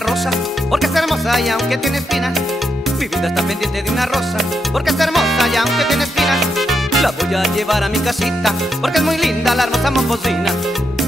rosa, porque es hermosa y aunque tiene espinas. Mi vida está pendiente de una rosa, porque es hermosa y aunque tiene espinas. La voy a llevar a mi casita, porque es muy linda la hermosa momposina.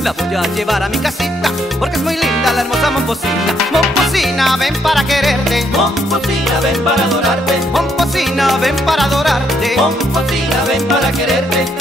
La voy a llevar a mi casita, porque es muy linda la hermosa momposina. Momposina, ven para quererte. Momposina, ven para adorarte. Momposina, ven para adorarte. Ven para quererte.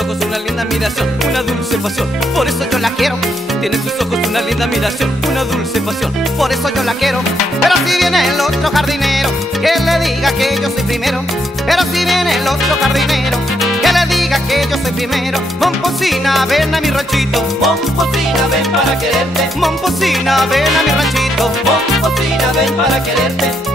Ojos una linda admiración, una dulce pasión, por eso yo la quiero. Tiene sus ojos una linda admiración, una dulce pasión, por eso yo la quiero. Pero si viene el otro jardinero, que le diga que yo soy primero. Pero si viene el otro jardinero, que le diga que yo soy primero. Momposina, ven a mi ranchito. Momposina, ven para quererte. Momposina, ven a mi ranchito. Momposina, ven para quererte.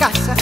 Casa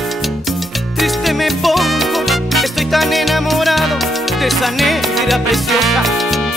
triste me pongo. Estoy tan enamorado de esa negra preciosa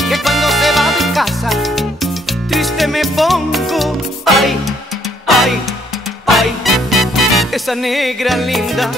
que cuando se va de casa triste me pongo. Ay, ay, ay, esa negra linda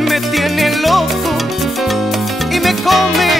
me tiene loco y me come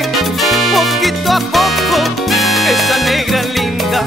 poquito a poco. Esa negra linda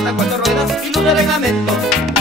basta cuatro ruedas y luz de reglamento.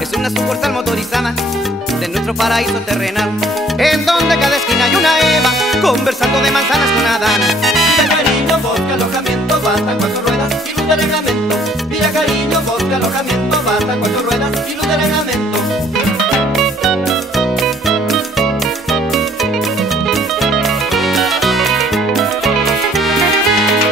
Es una sucursal motorizada de nuestro paraíso terrenal, en donde cada esquina hay una Eva conversando de manzanas con Adán. Villa Cariño, bosque, alojamiento, basta cuatro ruedas y luz de reglamento. Villa Cariño, bosque, alojamiento, basta cuatro ruedas y luz de reglamento.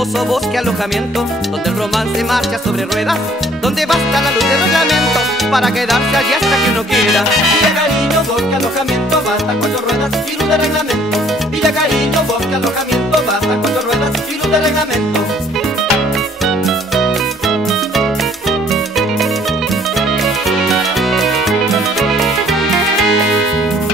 Hermoso bosque alojamiento donde el romance marcha sobre ruedas, donde basta la luz del reglamento para quedarse allí hasta que uno quiera. Villa Cariño, bosque, alojamiento, basta cuatro ruedas y luz de reglamento. Villa Cariño, bosque, alojamiento, basta cuatro ruedas y luz de reglamento.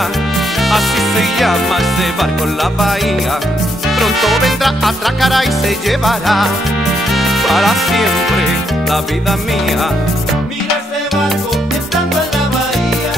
Así se llama ese barco en la bahía. Pronto vendrá, atracará y se llevará para siempre la vida mía. Mira ese barco entrando en la bahía.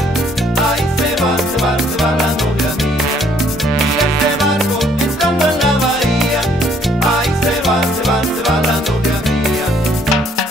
Ahí se va, se va, se va la novia mía. Mira ese barco entrando en la bahía. Ahí se va, se va, se va la novia mía.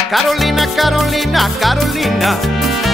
Carolina, Carolina, Carolina,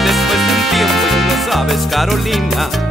después de un tiempo y lo sabes, Carolina,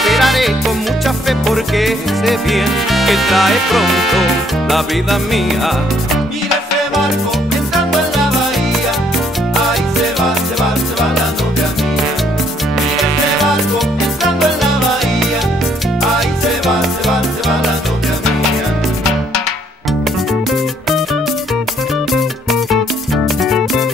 esperaré con mucha fe porque sé bien que trae pronto la vida mía.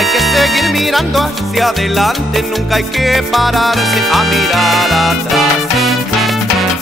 Hay que seguir mirando hacia adelante, nunca hay que pararse a mirar atrás.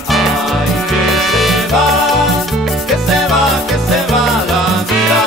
Ay, que se va, que se va, que se va la vida.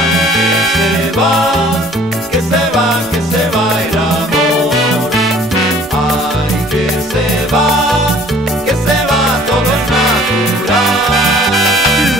Ay, que se va,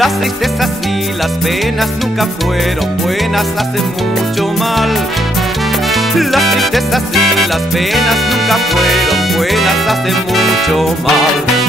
Las tristezas y las penas nunca fueron buenas, hacen mucho mal. Las tristezas y las penas nunca fueron buenas, hacen mucho mal.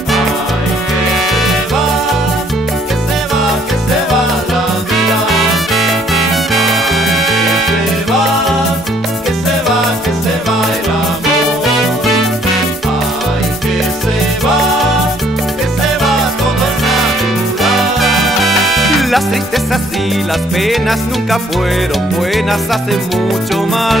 Las penas nunca fueron buenas, hacen mucho mal.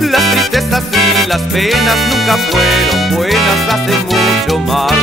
Las tristezas y las penas nunca fueron buenas, hacen mucho mal.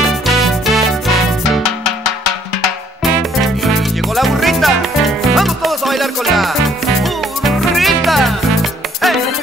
Llegó la burrita. Vamos todos a bailar con la burrita. ¡Hey!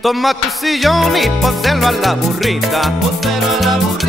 Toma tu sillón y pónselo a la burrita. Postero a la burrita,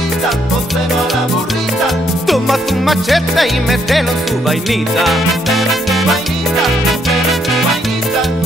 a la burrita. Toma tu machete y mételo en su vainita.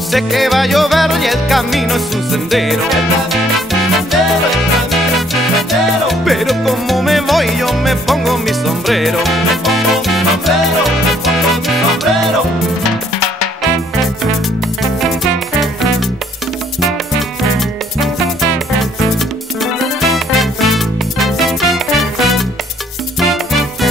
Sé que va a llover y el camino es un sendero. Sendero, sendero. Pero como me voy yo me pongo mi sombrero. Me pongo mi sombrero, me pongo mi sombrero.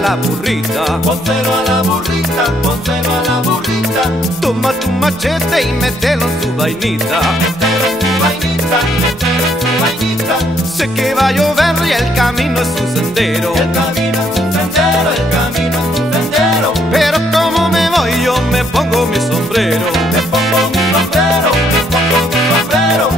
La burrita. Postero a la burrita, postero a la burrita. Toma tu machete y mételo en su vainita. Postero es su vainita, postero es su vainita. Sé que va a llover y el camino es un sendero. El camino es un sendero, el camino es un sendero. Pero como me voy yo me pongo mi sombrero. Me pongo mi sombrero, me pongo mi sombrero.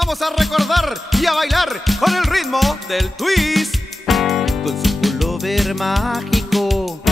Vamos a recordar y a bailar con el ritmo del twist. Con su pullover mágico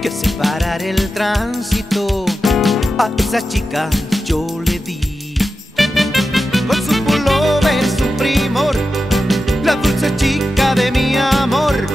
que separar el tránsito a esa chica yo le di. Con su pullover su primor, la dulce chica de mi amor.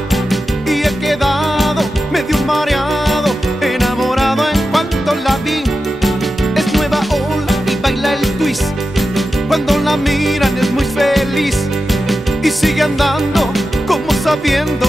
Y he quedado medio mareado, enamorado en cuanto la vi. Es nueva ola y baila el twist. Miran es muy feliz y sigue andando como sabiendo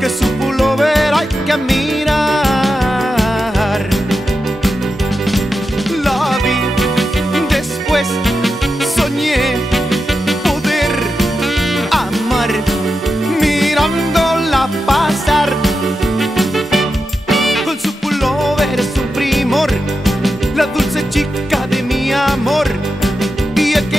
que su pullover hay que mirar.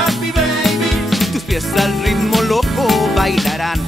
Happy baby. Tus pies al ritmo loco bailarán.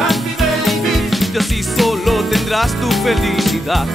Happy baby. Y así solo tendrás tu felicidad.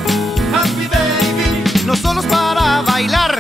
Happy baby. No solo es para bailar,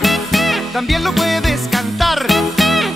también lo puedes cantar.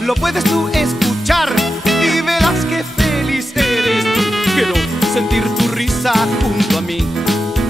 Lo puedes tú escuchar y verás que feliz eres tú. Quiero sentir tu risa junto a mí.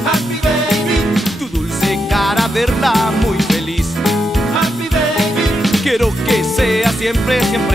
Happy baby. Tu dulce cara verla siempre, siempre.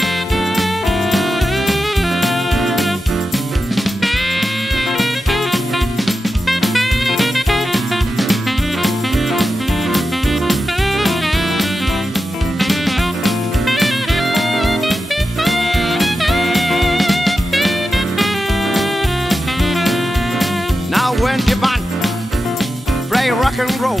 play rock and roll.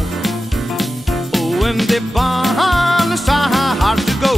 Oh, and the band starts to go.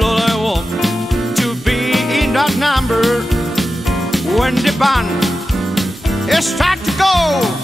Lord, I want to be in that number when the band is hard to go.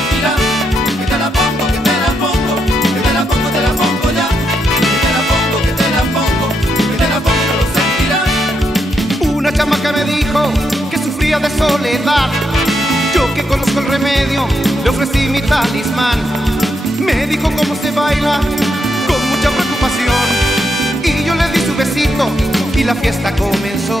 fiesta comenzó.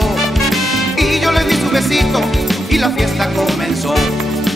Y yo le di su besito y la fiesta comenzó.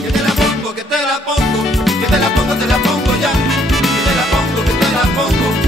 Que te la pongo, que te la pongo, que te la pongo, te la pongo ya. Que te la pongo, que te la pongo.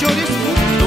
yo disfruto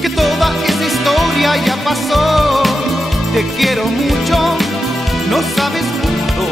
que toda esa historia ya pasó. Te quiero mucho, no sabes cuánto.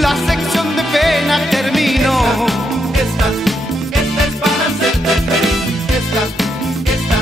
La sección de pena terminó. Esta, esta, esta es para hacerte feliz. Esta, esta,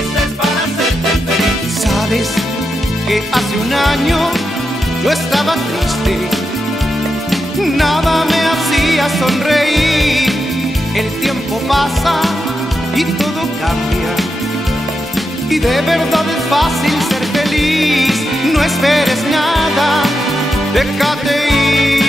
esta es para hacerte feliz. Sabes que hace un año yo estaba triste. Nada me hacía sonreír el tiempo pasa y todo cambia. Y de verdad es fácil ser feliz, no esperes nada, déjate ir.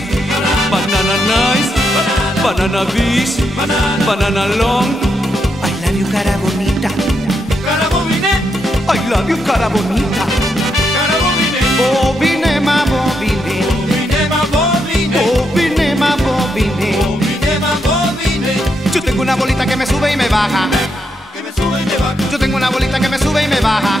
Yo tengo una bolita que me sube y me baja.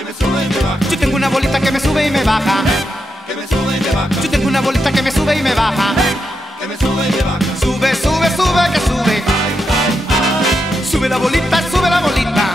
y me Yo tengo una bolita que me sube y me baja. que me sube y me baja, Yo tengo una bolita que me sube y me baja. sube. Sube, sube, sube, que sube. Sube la bolita, sube la bolita.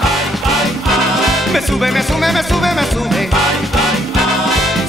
Me sube, me sube, me sube, me sube.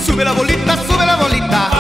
Sube la bolita, sube la bolita.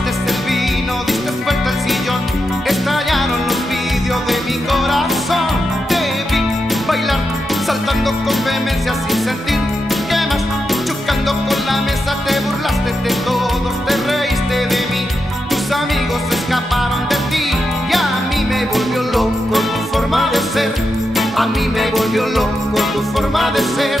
A mí me volvió loco tu forma de ser,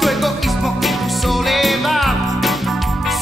tu egoísmo y tu soledad.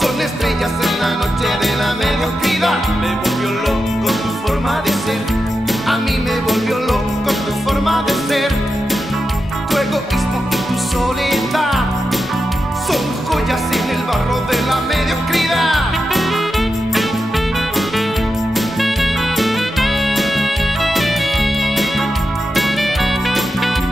Son estrellas en la noche de la mediocridad. Me volvió loco tu forma de ser. A mí me volvió loco tu forma de ser.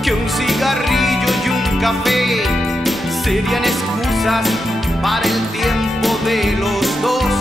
Que un cigarrillo y un café serían excusas para el tiempo de los dos.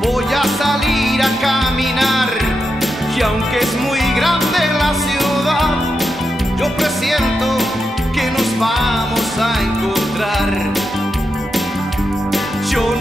Voy a salir a caminar y aunque es muy grande la ciudad, yo presiento que nos vamos a encontrar. Yo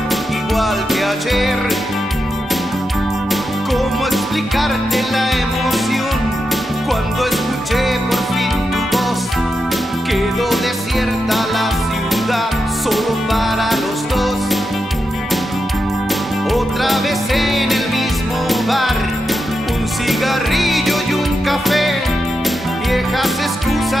cabeça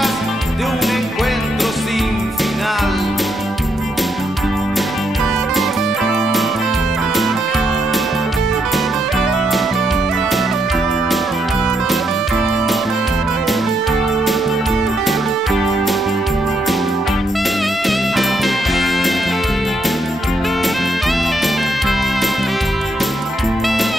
deu um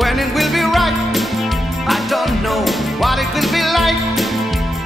when it will be right. I don't know what it will be like.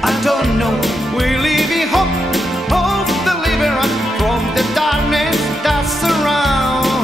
I don't know. Will it be hope, hope deliverance from the darkness that surrounds.